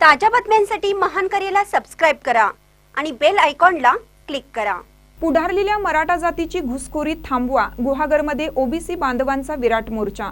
ताज्या बातम्यांसाठी महान करेला सबस्क्राईब करा आणि बेल आयकॉनला क्लिक करा. पुढारलेल्या मराठा जातीची घुसखोरी थांबवा गुहागरमध्ये ओबीसी बांधवांचा विराट मोर्चा.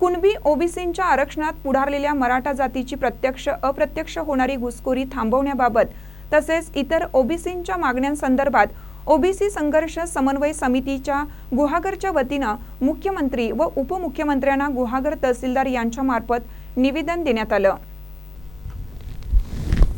कुणबी ओबीसींच्या आरक्षणात पुढारलेल्या मराठा जातीची प्रत्यक्ष अप्रत्यक्ष होणारी घुसखोरी थांबवण्याबाबत तसेच इतर ओबीसींच्या मागण्यांसंदर्भात ओबीसी संघर्ष समन्वय समितीच्या गुहागरच्या वतीनं मुख्यमंत्री व उपमुख्यमंत्र्यांना गुहागर तहसीलदार यांच्या मार्फत निवेदन देण्यात आलं.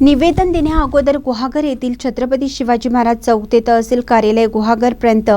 निवेदन देण्या अगोदर गुहागर येथील छत्रपती शिवाजी महाराज चौक ते तहसील कार्यालय गुहागरपर्यंत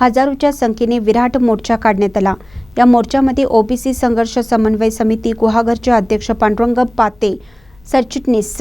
हजारोच्या संख्येने विराट मोर्चा काढण्यात आला. या मोर्चामध्ये ओबीसी संघर्ष समन्वय समिती गुहागरचे अध्यक्ष पांडुरंग पाते सरचिटणीस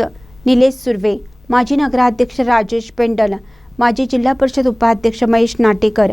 निलेश सुर्वे माजी नगराध्यक्ष राजेश पेंडल माजी जिल्हा परिषद उपाध्यक्ष महेश नाटेकर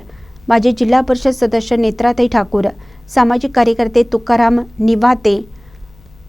माजी जिल्हा परिषद सदस्य नेत्राताई ठाकूर सामाजिक कार्यकर्ते तुकाराम निवाते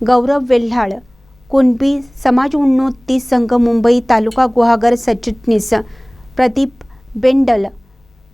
गौरव वेल्हाळ कुणबी समाज उन्नती संघ मुंबई तालुका गुहागर सचिटणीस प्रदीप बेंडल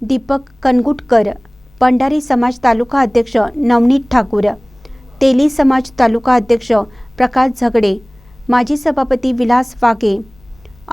दीपक कनगुटकर भंडारी समाज तालुका अध्यक्ष नवनीत ठाकूर तेली समाज तालुका अध्यक्ष प्रकाश झगडे माजी सभापती विलास वाघे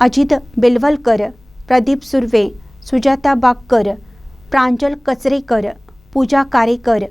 अजित बेलवलकर प्रदीप सुर्वे सुजाता बागकर प्रांजल कचरेकर पूजा कारेकर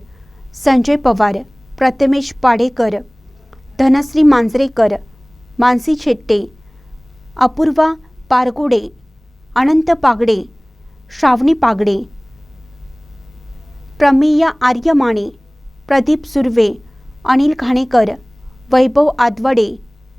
संजय पवार प्रथमेश पाडेकर धनश्री मांजरेकर मानसी शेट्टे अपूर्वा पारगोडे अनंत पागडे श्रावणी पागडे प्रमेया आर्यमाणे प्रदीप सुर्वे अनिल घाणेकर वैभव आदवडे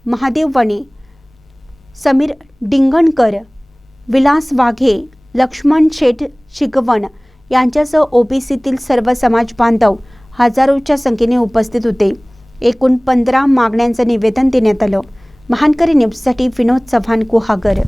महादेव वणे समीर डिंगणकर विलास वाघे लक्ष्मण शेठ शिगवण यांच्यासह ओबीसीतील सर्व समाज बांधव हजारोच्या संख्येने उपस्थित होते. एकूण पंधरा मागण्यांचं निवेदन देण्यात आलं. महानकरी न्यूजसाठी विनोद चव्हाण गुहागर